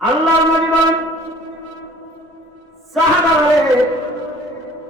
আল্লাহ নবী বলেন সাহাবারে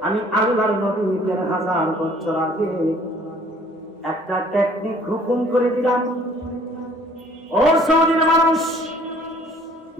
আমি আল্লাহর নবী দেড় হাজার বছর আগে একটা টেকনিক হুকুম করে দিলাম। ও সৌদির মানুষ,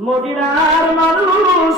মদিনার মানুষ,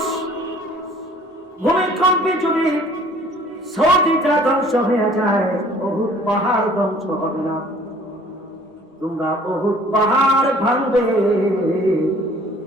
ভূমিকম্পে যদি সৌদিটা ধ্বংস হয়ে যায় বহুত পাহাড় ধ্বংস হবে না। তোমরা বহুত পাহাড় ভাঙবে।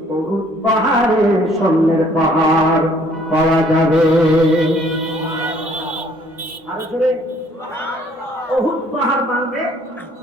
বহুত পাহাড়ে, স্বর্ণের পাহাড় পাওয়া যাবে। আর জোরে। অহুত পাহাড় ভাঙবে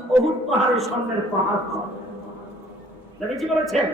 অহুত পাহাড়ে স্বর্ণের পাহাড় পাওয়া বলেছেন,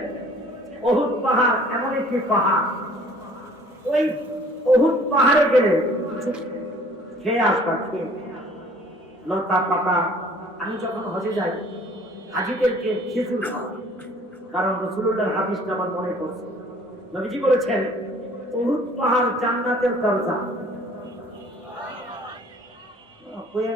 অহুত পাহাড় এমন একটি পাহাড়। ওই অহুত পাহাড়ে গেলে খেয়ে আসবা, খেয়ে। লতা পাতা, আমি যখন হজে যাই, হাজিদেরকে খেজুর খাওয়া কারণ রসুল্লাহর হাদিসটা আমার মনে পড়ছে। নবীজি বলেছেন, উহুদ পাহাড় জান্নাতের দরজা।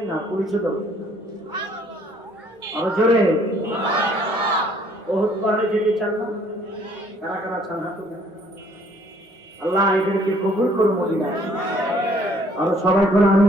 না, পরিচিত। আরও জোরে। পাহাড়ে যেতে চান না? কারা কারা চান আল্লাহ এদেরকে কবুল করুন মদিনায়। আরও সবাই করে আমি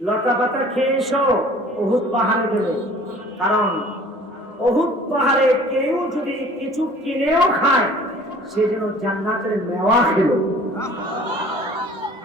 লতা পাতা খেয়ে এসো। অহুত পাহাড়ে গেলে কারণ অহুত পাহাড়ে কেউ যদি কিছু কিনেও খায়, সে যেন জান্নাতের মেওয়া খেল।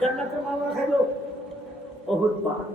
জান্নাতের মেওয়া খেল। অহুত পাহাড়।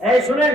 এই শুনেন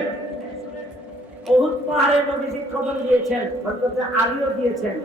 অহুত পাহাড়ে নবীজি কবর দিয়েছেন হজরতে আলীও দিয়েছেন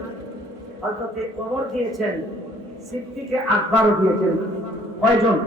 হজরতে ওমর দিয়েছেন, সিদ্দিকে আকবরও দিয়েছেন। কয়জন?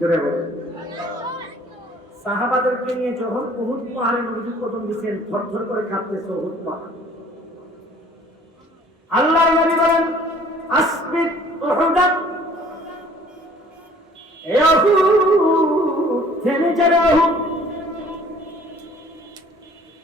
জোরে বলে সাহাবাদেরকে নিয়ে যখন উহুদ পাহাড়ে নবীজি কদম দিচ্ছেন থরথর করে কাঁপতেছে উহুদ পাহাড় আল্লাহ নবী বলেন আসবিত উহুদাত এ উহুদ থেমে যাবে উহুদ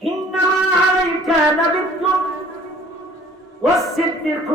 إنما عليك نبيك والصديق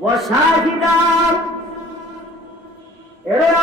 وشاهدان এরা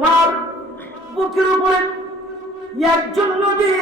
তোমার বুকের উপরে একজন নবী,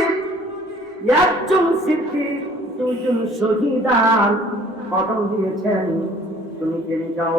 একজন সিদ্দিক দুজন শহীদান কদম দিয়েছেন, তুমি জেনে যাও।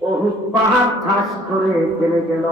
বহু পাহাড় ঠাস করে ফেলে গেল।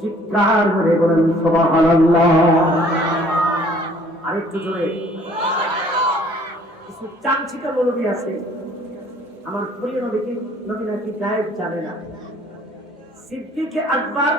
চিৎকার করে বলেন, সুবহানাল্লাহ। আরেকটু জোরে। কিছু চামচিকা মৌলবী আছে। আমার প্রিয় নবীকে নবী নাকি গায়েব জানে না। সিদ্দিকে আকবর,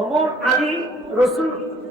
ওমর আলী রসুল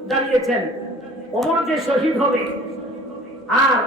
দাঁড়িয়েছেন। ওমর যে শহীদ হবে আর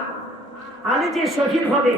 আলী যে শহীদ হবে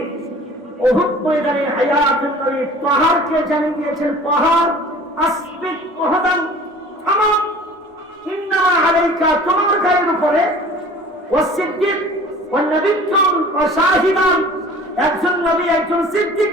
অহুদ ময়দানে হায়াতুন নবী পাহাড়কে জানিয়ে দিয়েছেন, পাহাড় আসবিক ওহদান থামো ইন্নামা আলাইকা তোমার গায়ের উপরে। ও সিদ্দিক ও নবীন ও শাহিদান। একজন নবী, একজন সিদ্দিক,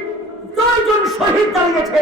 দুইজন শহীদ দাঁড়িয়েছে।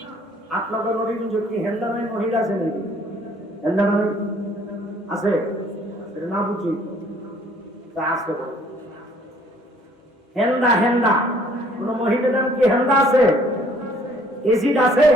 আপনাদের নবীগঞ্জ কি হেন্দা নয় মহিলা আছে নাকি? হেন্দা আছে? এটা না বুঝি। তা আছে বলে। হেন্দা হেন্দা। কোন মহিলার নাম কি হেন্দা আছে? এজিদ আছে?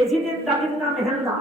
এজিদের দাদির নাম হেন্দা।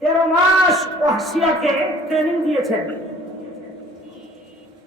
তেরো মাস ওয়াসিয়াকে ট্রেনিং দিয়েছেন।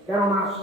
তেরো মাস।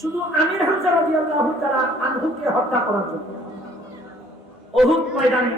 শুধু আমির হামজা রাদিয়াল্লাহু তাআলা আনহুকে হত্যা করার জন্য। অহুদ ময়দানে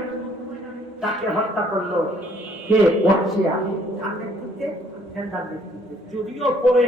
তাকে হত্যা করল কে? নেতৃত্বে যদিও পরে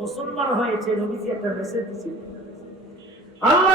মুসলমান হয়েছে, নবীজি একটা মেসেজ দিয়েছিল আল্লাহ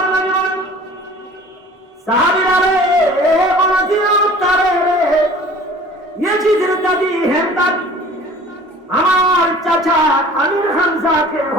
আমার চাচা আমির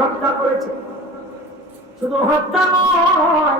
হত্যা করেছে। শুধু হত্যা নয়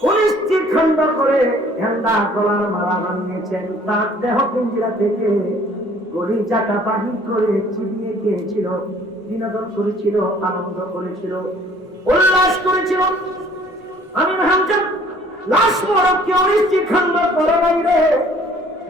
পুলিশটি খণ্ড করে ঝান্ডা গলার মালা বানিয়েছেন। তার দেহ পিঞ্জিরা থেকে কলিজাটা বাহির করে চিবিয়ে খেয়েছিল, বিনোদন করেছিল, আনন্দ করেছিল, উল্লাস করেছিল। আমি ভাবতাম, লাশ মরককে অনিশ্চিত খণ্ড করে নাই রে।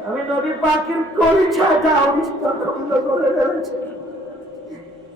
আমি নবী পাখির কলিজাটা অনিষ্ট খণ্ড করে ফেলেছি।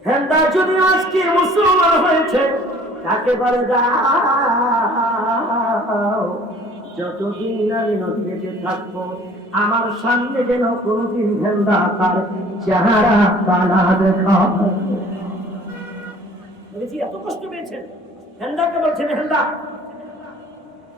হেন্দা যদি আজকে মুসলমান হয়েছে তাকে বলে দাও যতদিন আমি নদী বেঁচে থাকব, আমার সামনে যেন কোনদিন তার চেহারা কানা দেখা বলেছি, এত কষ্ট পেয়েছেন? হেন্দাকে বলছেন হেন্দা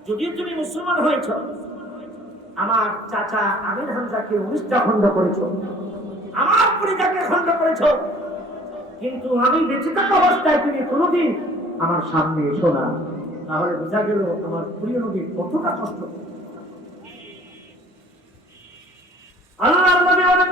যদিও তুমি মুসলমান হয়েছ, আমার চাচা আমির হামজাকে উনিশটা খণ্ড করেছ, আমার পরিজাকে খণ্ড করেছ, কিন্তু আমি বেঁচে থাকা অবস্থায় তুমি কোনোদিন আমার সামনে এসো না। তাহলে বোঝা গেল আমার প্রিয় নদী কতটা কষ্ট পেয়েছে। আল্লাহ নবী বলেন,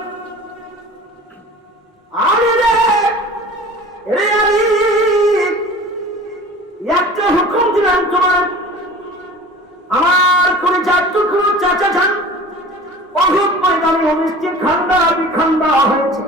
আরে রে, রে একটা হুকুম দিলাম তোমার। আমার হয়েছে।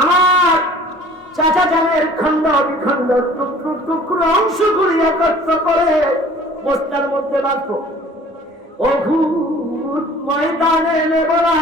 আমার চাচা জানের খন্ড বিখণ্ড, টুকরো টুকরো অংশ অংশগুলি একত্র করে বস্তার মধ্যে বাঁধবো। অভূত ময়দানে নেব না।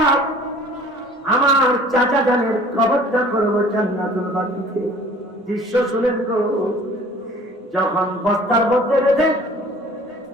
আমার চাচা জানের খবরটা করব জান্নাতুল বাকিতে দৃশ্য শুনেন গো যখন বস্তার মধ্যে বেঁধে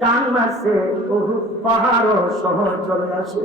টান মারছে বহু পাহাড় শহর চলে আসে।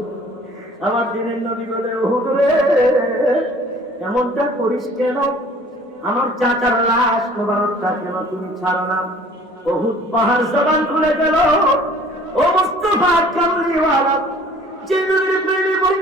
আমার দিনের নবী বলে ওহুদ রে এমনটা করিস কেন? আমার চাচার লাশ মোবারকটা কেন তুমি ছাড়ো না। বহুত পাহাড় জবান খুলে গেল। ও মুস্তফা কামলিওয়ালা যে প্রেমে পড়ে,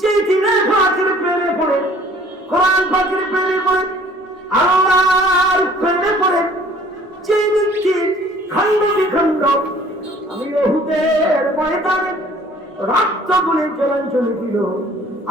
যে দিনের ফাঁকের প্রেমে পড়ে, কোরআন ফাঁকের প্রেমে পড়ে, আল্লাহর প্রেমে পড়ে, যে ব্যক্তি খণ্ড বিখণ্ড, আমি ওহুদের ময়দানে রক্ত গুলি জলাঞ্জলি দিল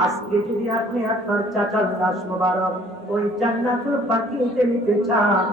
আজকে যদি আপনি আপনার চাচার লাশ মোবারক ওই জান্নাতুল বাকিতে নিতে চান,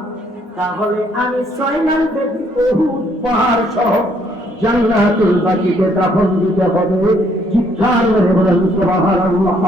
তাহলে আমি ছয় নাম দেখি বহুত পাহাড় সহ জান্নাতুল বাকিতে দাফন দিতে হবে। করে বলেন, সুবহানাল্লাহ।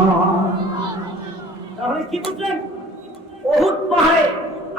তাহলে কি বুঝলেন? ওহুদ পাহাড়ে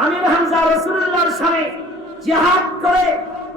আমির হামজা রাসূলুল্লাহর সামনে জিহাদ করে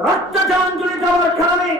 রক্ত দেওয়ার কারণে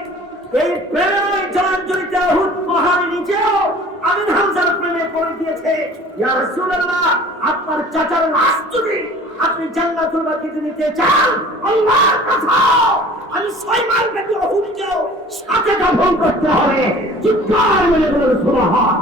এই প্রেমের জলাঞ্জলিতে ওহুদ পাহাড়ে নিজেও আমির হামজার প্রেমে পড়ে দিয়েছে ইয়া রাসূলুল্লাহ, আপনার চাচার লাশ যদি আপনি জান্নাতুল বাকিতে নিতে চান? আল্লাহর কসম আমি ছয় মাইল ব্যাপী ওহুদকেও সাথে দাফন করতে হবে। চিৎকার মেরে বলেন, সুবহান।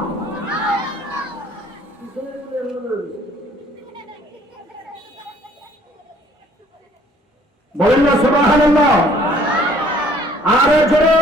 বলেন না, সুবহানাল্লাহ। আরও জোরে।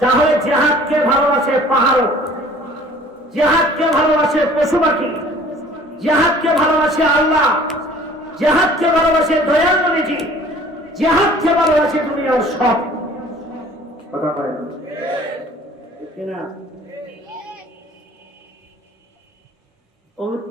তাহলে জেহাদকে ভালোবাসে পাহাড়। জেহাদকে ভালোবাসে পশু পাখি। জেহাদকে ভালোবাসে আল্লাহ। জেহাদকে ভালোবাসে দয়াল নবীজি। জেহাদকে ভালোবাসে দুনিয়ার সব। কথা ঠিক না?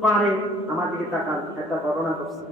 পারে আমার দিকে তাকান, একটা ঘটনা করছে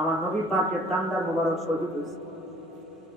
আমার নবী পাকের তান্দার মোবারক শহীদ হয়েছে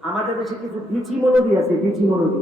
আমাদের দেশে কিছু বিচি মৌলবী আছে বিচি মৌলবী।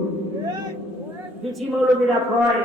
বিচি মৌলবীরা কয়,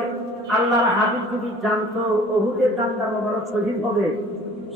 আল্লাহর হাবিব যদি জানতো অহুদের তান্দার মোবারক শহীদ হবে,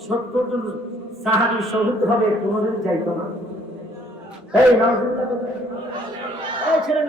সত্তর জন সাহাবি শহীদ হবে, কোনোদিন যাইতো না। এই ছেলে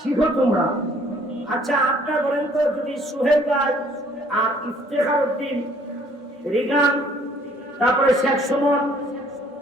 শিখো তোমরা। আচ্ছা আপনার বলেন তো, যদি সোহেল রায় আর ইফতেখার উদ্দিন রিগান তারপরে শেখ সুমন,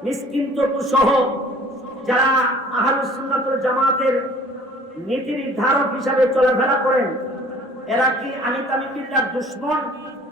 মিসকিন তপু সহ যারা আহলুস সুন্নাতুল জামাতের নীতি নির্ধারক হিসাবে চলাফেরা করেন, এরা কি আমি তামিমিল্লার দুশ্মন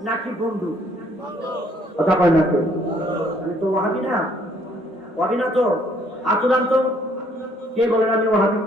নাকি বন্ধু? কথা কয় আমি তো ওয়াহাবি না। ওয়াহাবি না তো? আতুরান তো? কে বলেন আমি ওয়াহাবি?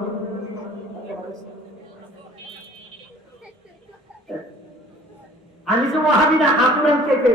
আমি যে ওয়াহাবি না, আতুরান কে কে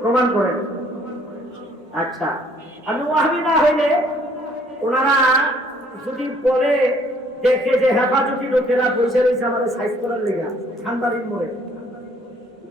প্রমাণ করেন? আচ্ছা আমি ওয়াহাবি না হইলে ওনারা যদি বলে দেখে যে হেফাজতি লোকেরা বসে রয়েছে আমাদের সাইজ করার লেগা ঠান্ডারির মোড়ে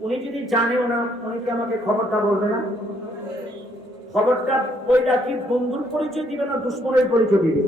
উনি যদি জানে ওনা, উনি কি আমাকে খবরটা বলবে না? খবরটা বইটা কি বন্ধুর পরিচয় দিবে না দুশ্মনের পরিচয় দিবে?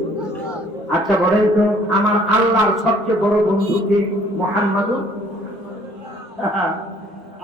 আচ্ছা বলেন তো, আমার আল্লাহর সবচেয়ে বড় বন্ধুকে মোহাম্মদুর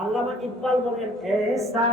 আল্লাহ ইকবাল বলেন এসা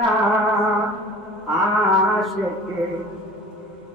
आशिक।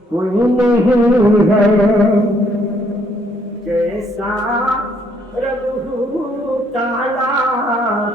कोई नहीं है। जैसा प्रभु ताला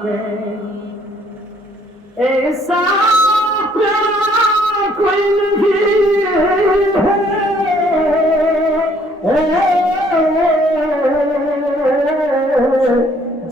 है ऐसा कोई नहीं है।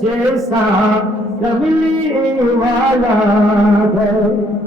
जैसा कभी वाला है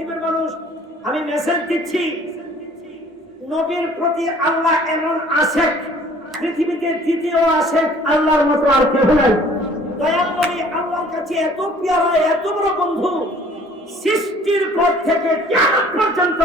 পৃথিবীর মানুষ, আমি মেসেজ দিচ্ছি, নবীর প্রতি আল্লাহ এমন আশেক, পৃথিবীতে দ্বিতীয় আশেক আল্লাহর মতো আর কেউ নাই। দয়াল আল্লাহর কাছে এত পেয়ারা এত বড় বন্ধু, সৃষ্টির পর থেকে কিয়ামত পর্যন্ত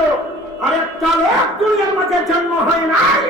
আরেকটা লোক দুনিয়ার মাঝে জন্ম হয় নাই,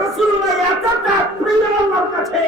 রাসূলুল্লাহ এতটা প্রিয় আল্লাহর কাছে,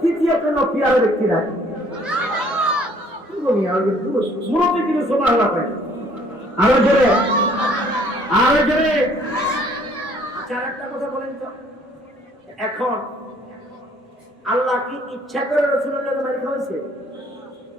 দ্বিতীয় কোনো পেয়ারা ব্যক্তি নাই। আল্লাহ পায় আরও জোরে। আরও জোরে। চার একটা কথা বলেন তো। এখন আল্লাহ কি ইচ্ছা করে খাওয়াইছে?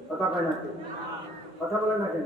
কথা না কথা বলে না কেন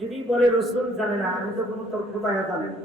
যদি বলে রসুল জানে না আমি তো কোনো জানে জানি না।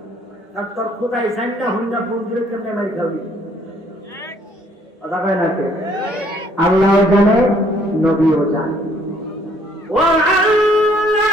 ফোন করে কেমনে কথা কয় না কেন আল্লাহ জানে নবীও জানে। ও আল্লাহ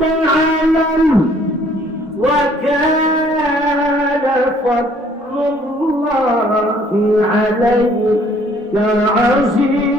تعلم وكان فضل الله عليك عظيما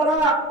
ও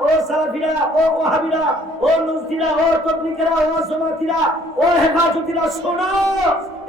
ও সালাফিরা, ও ওয়াহাবিরা, ও নজদিরা ও তবলিগেরা, ও জমাতিরা, ও হেফাজতিরা, শোনো,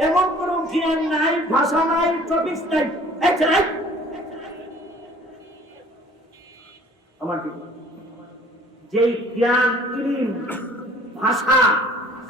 এমন কোন জ্ঞান নাই, ভাষা নাই টপিকস নাই। এই আমার যেই জ্ঞান, ইলিম, ভাষা,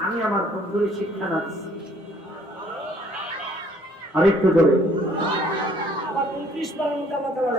আমি আমার বন্ধুরে শিক্ষা দিচ্ছি আরেকটু জোরে আবার উনত্রিশ মধ্যে আল্লাহ তাআলা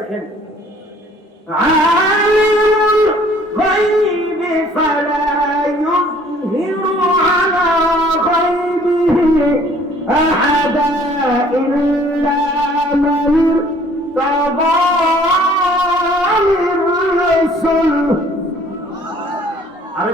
আরও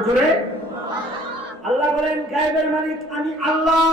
জোরে। আল্লাহ বলেন, গায়েবের মালিক, আমি আল্লাহ।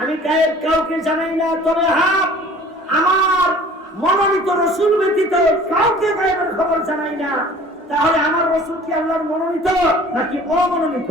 আমি গায়েব কাউকে জানাই না, তবে হ্যাঁ আমার মনোনীত রসুল ব্যতীত কাউকে গায়েবের খবর জানাই না। তাহলে আমার রসুল কি আল্লাহর মনোনীত নাকি অমনোনীত?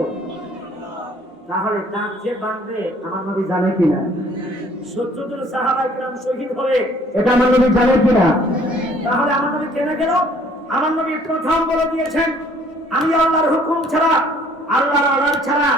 তাহলে দাঁত যে বাঁধবে আমার নবী জানে কিনা? সত্তর জন সাহাবা ইকরাম শহীদ এটা আমার নবী জানে কিনা? তাহলে আমার নবী কেনা গেল? আমার নবী প্রথম বলে দিয়েছেন, আমি আল্লাহর হুকুম ছাড়া, আল্লাহর অর্ডার ছাড়া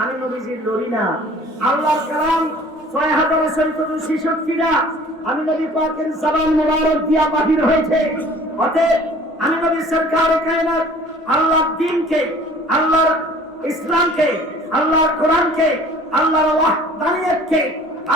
আমি নবীজির লড়ি না। আল্লাহর কালাম ছয় হাজার চৈতন্য ছেষট্টিটা আমি নবী পাকের জবান মোবারক দিয়া বাহির হয়েছে। অতএব আমি নবী সরকার কায়নাত, আল্লাহর দিনকে, আল্লাহর ইসলামকে, আল্লাহর কোরআনকে, আল্লাহর ওয়াহদানিয়তকে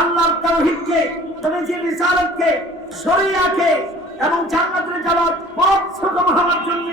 আল্লাহর তাওহীদকে, নবীজির রিসালাতকে, শরিয়াকে এবং জান্নাতের যাওয়ার পথ সুগম হওয়ার জন্য,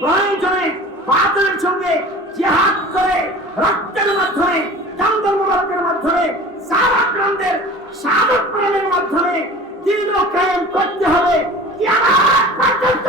প্রয়োজনে, বাতিলের সঙ্গে জিহাদ করে, রক্তের মাধ্যমে জান্দর মোবারকের মাধ্যমে সারা গ্রন্থের সাধক প্রাণের মাধ্যমে দিন কায়েম করতে হবে কিয়ামত পর্যন্ত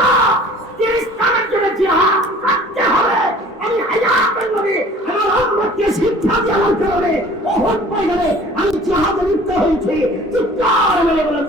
দিন ইসলামের জন্য জিহাদ করতে হবে আমি হায়াতের নবী আমার উম্মতকে শিক্ষা দেওয়ার কারণে বহুত পয়গারে আমি জিহাদে লিপ্ত হয়েছি চিৎকার মেরে বলেন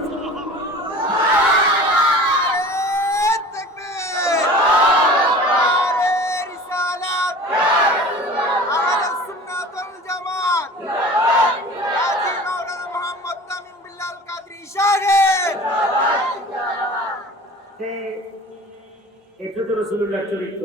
এটা তো রসুল্লাহ চরিত্র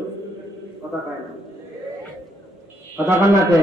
কথা পায় না কথা পান না কে?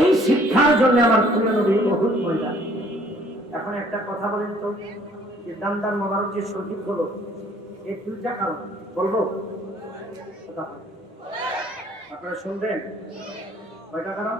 এই শিক্ষার জন্য আমার প্রিয় নবী ময়দান এখন একটা কথা বলেন তো যে দামদার মোবারক যে শহীদ হলো এই দুইটা কারণ বলব? আপনারা শুনবেন? কয়টা কারণ?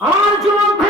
আমার যুবক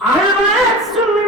আহমেদ সুন্নি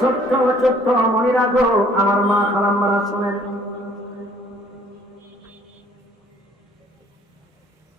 ছোট্ট ছোট্ট মনে রাখো আমার মা খালাম্মারা শোনেন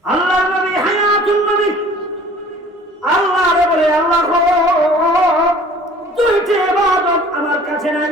আল্লাহ নবী হায়াতুন নবী আল্লাহ রে বলে আল্লাহ দুইটি ইবাদত আমার কাছে নাই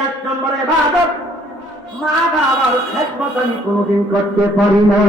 এক নম্বর ইবাদত মা বাবার খেদমত আমি কোনোদিন করতে পারি না?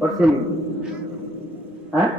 করছেন হ্যাঁ?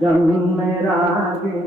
জন্মের আগে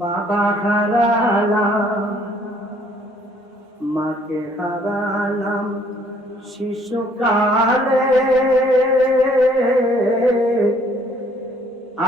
বাবা হারালাম, মাকে হারালাম শিশুকালে।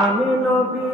আমি নবী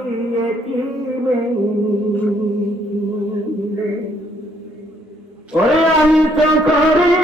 ওরে আমি তো করি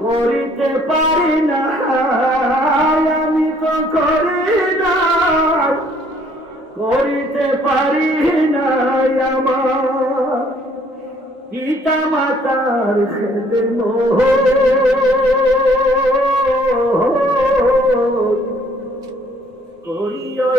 করিতে পারি না করি না করিতে পারি না আমার। পিতা মাতার খেদম করিও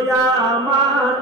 আমার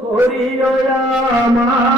করিও আমার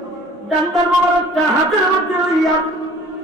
ডান্ডার মোবারকটা হাতের মধ্যে লইয়া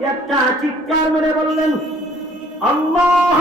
একটা চিৎকার মেরে বললেন আল্লাহ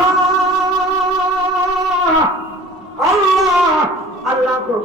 আল্লাহ আল্লাহ গো,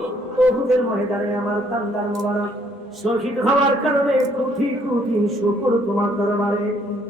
ওহুদের ময়দানে আমার ডান্ডার মোবারক শহীদ হওয়ার কারণে কোটি কোটি শুকুর তোমার দরবারে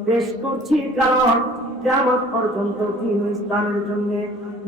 পেশ করছি কারণ কেমন পর্যন্ত দিন ইসলামের জন্য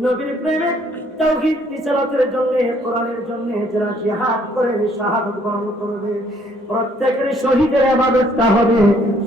নবীর প্রেমে তৌহিদ ইসলাতের জন্য, কোরআনের জন্য যারা জিহাদ করে শাহাদত করবে, প্রত্যেকের শহীদের ইবাদতটা হবে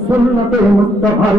সুন্নতের মুস্তাফার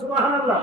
সুবহানাল্লাহ।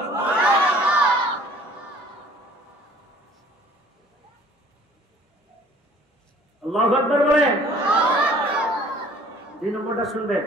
দুই নম্বরটা শুনবেন।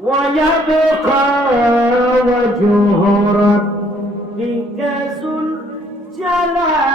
ويبقى وجه ربك ذو الجلال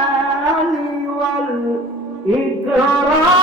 والإكرام.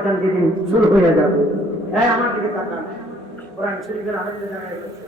ময়দান যেদিন শুরু হয়ে যাবে হ্যাঁ আমার দিকে তাকান কোরআন শরীফের আরেকটা জায়গায় বলছে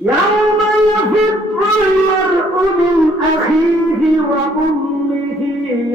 يوم يفر المرء من أخيه وأمه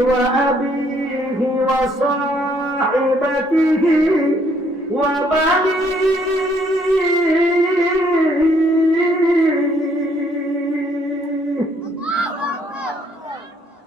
وأبيه وصاحبته وبنيه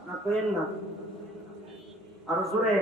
না করেন না আরো জোরে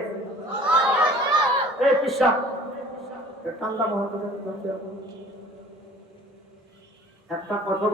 একটা কথা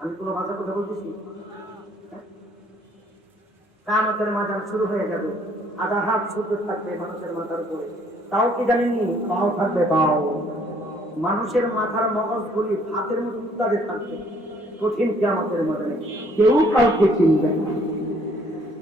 আমি ভাষা কথা বলতেছি? কামতের মাজার শুরু হয়ে যাবে। আধা হাত থাকবে মানুষের মাথার উপরে। তাও কি জানেননি? পাও থাকবে পাও মানুষের মাথার মগজগুলি হাতের মতো উত্তাদে থাকবে। কঠিন কিয়ামতের মধ্যে কেউ কাউকে চিনবে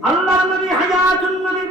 আল্লাহ নবী হায়াতুন নবী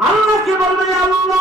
আল্লাহকে বলবে আল্লাহ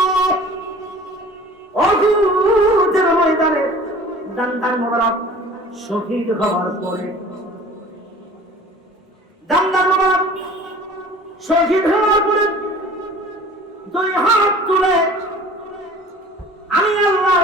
ময়দানে দান্দান মোবারক শহীদ হওয়ার পরে দান্দান মোবারক শহীদ হওয়ার পরে দুই হাত তুলে আমি আল্লাহ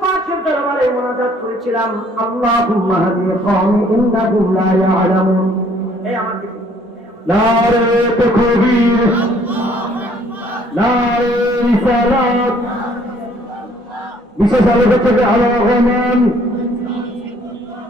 পাঁচের দরবারে মোনাজাত করেছিলাম আল্লাহ মাহাদি কম ইন্না গুল্লা আলামুন এই আমার নারে তকবীর, নারে রিসালাত। বিশেষ আলোচকের আগমন,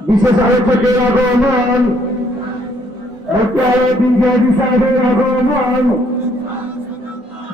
বিশেষ আলোচকের আগমন। আগমন।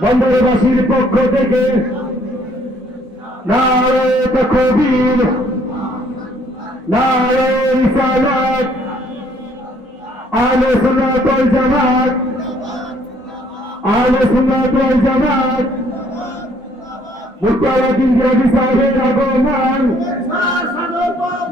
বন্দরবাসীর পক্ষ থেকে নারে তকবীর, নারে রিসালাত। আলে সুন্নাত ওয়াল জামাত। আলে সুন্নাত ওয়াল জামাত। মুক্তাউদ্দিন জাদি সাহেবের আগমন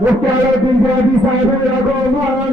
মুক্তাউদ্দিন জাদি সাহেবের আগমন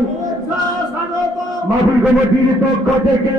মাহফিল কমিটির পক্ষ থেকে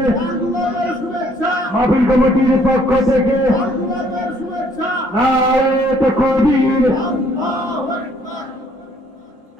মাহফিল কমিটির পক্ষ থেকে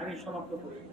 আমি সমাপ্ত করি।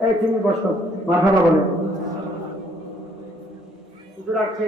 এই তুমি বসো মাথাটা বলে। আছে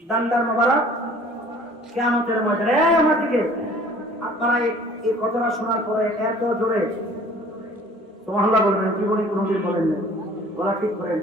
দান্দার মোবারক কেমতের এই আমার দিকে। আপনারা এই- কথাটা শোনার পরে এত জোরে তোমাল্লা বলবেন জীবনে কোনোদিন বলেন না ওরা ঠিক করেন।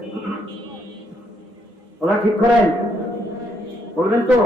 ওরা ঠিক করেন। বলবেন তো?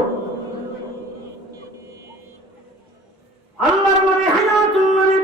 আল্লাহর মানে হায়াতুল মানে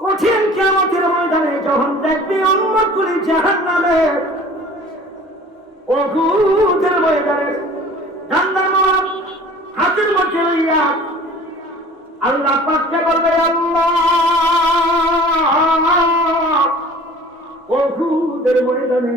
কঠিন কেমতের ময়দানে যখন দেখবি অম্মত করে জাহান নামে অভূতের ময়দানে ঠান্ডার মত হাতের মধ্যে লইয়া আল্লাহ পাককে বলবে, আল্লাহ! অভূতের ময়দানে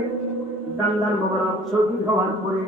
দান্দার মোবারক শহীদ হওয়ার পরে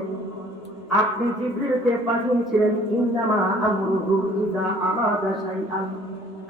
আপনি জিবরিলকে পাঠিয়েছিলেন, ইন্নামা আমরুহু ইযা আরাদা শাইআন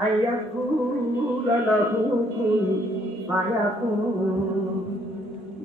আইয়াকুলা লাহু কুন ফায়াকুন।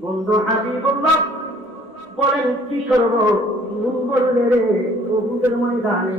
বন্ধু হাবিবুল্লাহ, বলেন, কি করব? নুন বললে রে বহুদের ময়দানে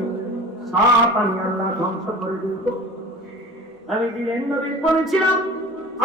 সব আমি আল্লাহ ধ্বংস করে দিব আমি দিলেন নবী বলেছিলাম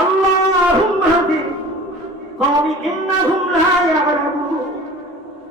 আল্লাহুম্মা হাদি কওমি ইন্নাহুম লা ইয়ালামুন।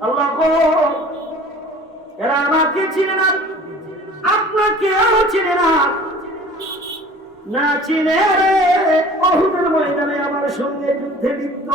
আল্লাহ এরা আমাকে চিনে না চিনে না। না চিনে অহুদের ময়দানে আমার সঙ্গে যুদ্ধে লিপ্ত।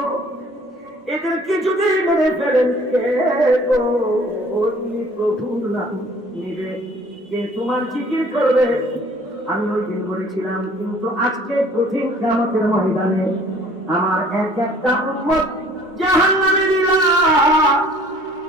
এদেরকে যদি মেরে ফেলেন, কে প্রভুর নাম নিবে। কে তোমার জিকির করবে? আমি ওই দিন বলেছিলাম, কিন্তু আজকে কঠিন কামতের ময়দানে আমার এক একটা উন্মত জাহান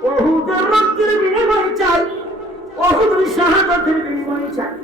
নামে ওহুদের রক্তের বিনিময় চাই ওহুদের শাহাদতের বিনিময় চাই।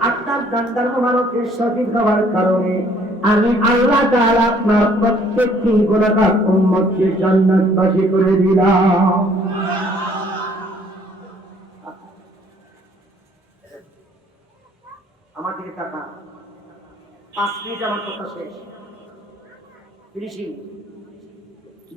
আপনার দান্দার মোবারকের শহীদ হওয়ার কারণে আমি আল্লাহ তাআলা আপনার প্রত্যেকটি গুণাগার উম্মতকে জান্নাতবাসী করে দিলাম। আমার দিকে তাকা পাঁচ মিনিট আমার কথা শেষ। ফিনিশিং।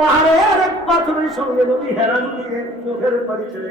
দেখে পাহাড়ের এক পাথরের সঙ্গে নদী হেরান দিয়ে চোখের পানি ছেড়ে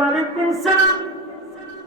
মালিক বিন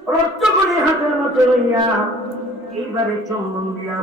রক্ত করে হাতের মতো লইয়া এইভাবে চম্বন দিয়া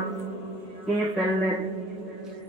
কে ফেললেন।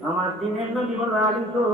আমার দিনের নদী বলে আলী তো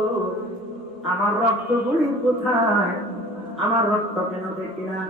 আমার রক্তগুলি কোথায়? আমার রক্ত কেন দেখি না?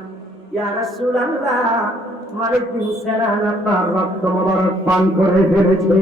মালিক বিন সালাম আপনার রক্ত মোবারক পান করে ফেলেছে।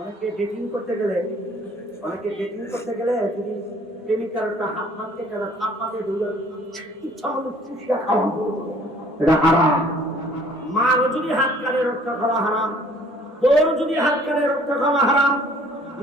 অনেকে ডেটিং করতে গেলে, অনেকে ডেটিং করতে গেলে যদি প্রেমিকার একটা হাত হাতে গেলে হাত ধুলে ইচ্ছা মতো চুষিয়া খাওয়া এটা হারাম। যদি হাত কানে রক্ত খাওয়া হারাম। তোর যদি হাত কানে রক্ত খাওয়া হারাম।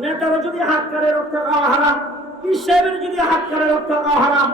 নেতারা যদি হাত কাটে, রক্ত খাওয়া হারাম। পীর যদি হাত কাটে, রক্ত খাওয়া হারাম।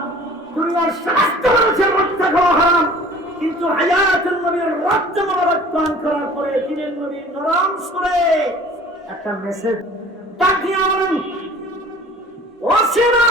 দুনিয়ার স্বাস্থ্য রক্ত খাওয়া হারাম। কিন্তু হায়াতুল নবীর রক্ত মোবারক পান করার পরে দিনের নবী নরম সুরে একটা মেসেজ বলেন অসীমা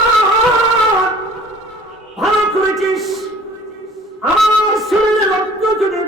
ভালো করেছিস। আমার শরীরে রক্ত যদি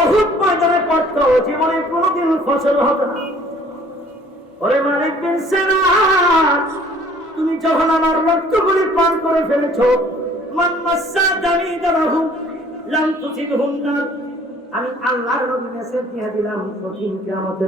অহুত ময়দানে পড়ত, জীবনে কোনোদিন ফসল হতো না। ওরে মালিক বিন তুমি যখন আমার রক্তগুলি পান করে ফেলেছো, মান মাসা দানি দারাহু আমি আল্লাহর দিলাম কঠিন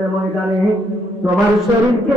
ময়দানে তোমার শরীরকে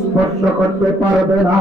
স্পর্শ করতে পারবে না।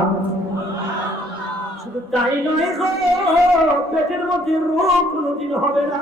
রোগ হবে না।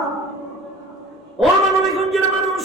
মানুষ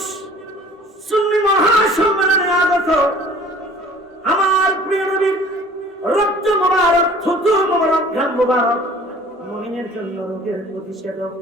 আগত আমার প্রিয় নবীর রক্ত মোবারক, থুতু মোবারক, ঘাম মোবারক মহিনের জন্য রোগের প্রতিষেধক।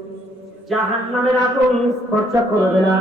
জাহান নামের আগুন স্পর্শ করবে না।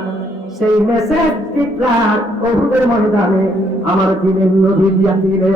সেই মেসেজ টিকলার ওহুদের ময়দানে আমার দিনের নদী দিয়া দিলে।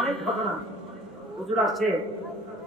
অনেক ঘটনা। হুজুর আসছে।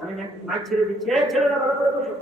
আমি মাইক ছেড়ে দিচ্ছি। এই ছেলেরা ভালো করে বসো।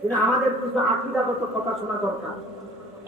কিন্তু আমাদের কিছু আকিদাগত কথা শোনা দরকার।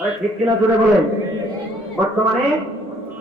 আরে ঠিক কিনা জুড়ে বলেন। বর্তমানে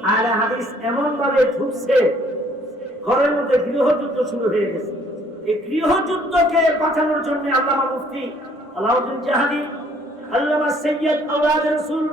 আয়লা হাদিস এমন ভাবে ঢুকছে, ঘরের মধ্যে গৃহযুদ্ধ শুরু হয়ে গেছে। এই গৃহযুদ্ধকে বাঁচানোর জন্য আল্লামা মুফতি আলাউদ্দিন জাহাদি, আল্লামা সৈয়দ আওলাদ রসুল,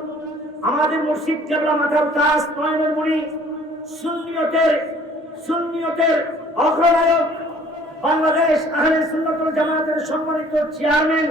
আমাদের মুর্শিদ কেবলা মাথার দাস নয়নের মুনি, সুন্নিয়তের সুন্নিয়তের অগ্রনায়ক, বাংলাদেশ আহলে সুন্নাতুল জামাতের সম্মানিত চেয়ারম্যান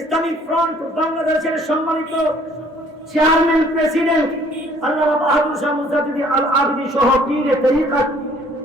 ইসলামিক ফ্রন্ট বাংলাদেশের সম্মানিত চেয়ারম্যান প্রেসিডেন্ট, আল্লামা বাহাদুর শাহ মুজাদ্দিদি আল আবদি সহ পীর তরিকাত,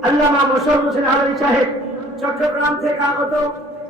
আল্লামা মোশারফ হোসেন আলী সাহেব। চট্টগ্রাম থেকে আগত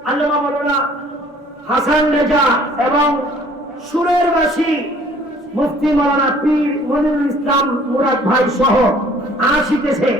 আল্লামা মাওলানা হাসান রেজা এবং সুরের বাসী মুফতি মাওলানা পীর মনিরুল ইসলাম মুরাদ ভাই সহ আসিতেছে।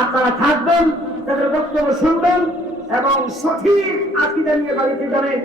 আপনারা থাকবেন, তাদের বক্তব্য শুনবেন এবং সঠিক আকিদা নিয়ে বাড়িতে যাবেন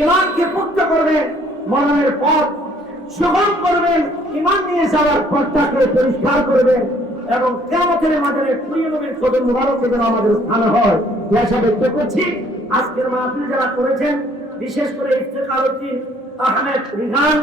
ইমানকে পুক্ত করবেন মননের পথ সুগম করবেন ইমান নিয়ে যাওয়ার পথটাকে পরিষ্কার করবেন এবং কেমতের মাঝে প্রিয় নবীর কদম মুবারক যেন আমাদের স্থান হয়। হিসাবে ব্যক্ত করছি। আজকের মাহফিল যারা করেছেন, বিশেষ করে ইফতেখার উদ্দিন আহমেদ রিহান,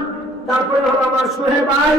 তারপরে হলো আমার সোহেল ভাই,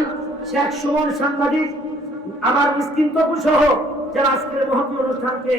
শেখ সুমন সাংবাদিক, আমার মিসকিন তপু সহ যারা আজকের মহতি অনুষ্ঠানকে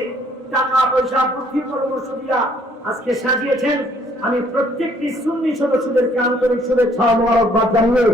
টাকা পয়সা, বুদ্ধি পরামর্শ দিয়া আজকে সাজিয়েছেন। আমি প্রত্যেকটি সুন্নি সদস্যদেরকে আন্তরিক শুভেচ্ছা মোবারকবাদ জানিয়ে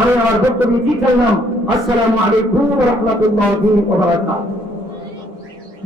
আমি আমার বক্তব্য কি করলাম আসসালামু আলাইকুম রহমতুল্লাহ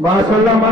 মাশাআল্লাহ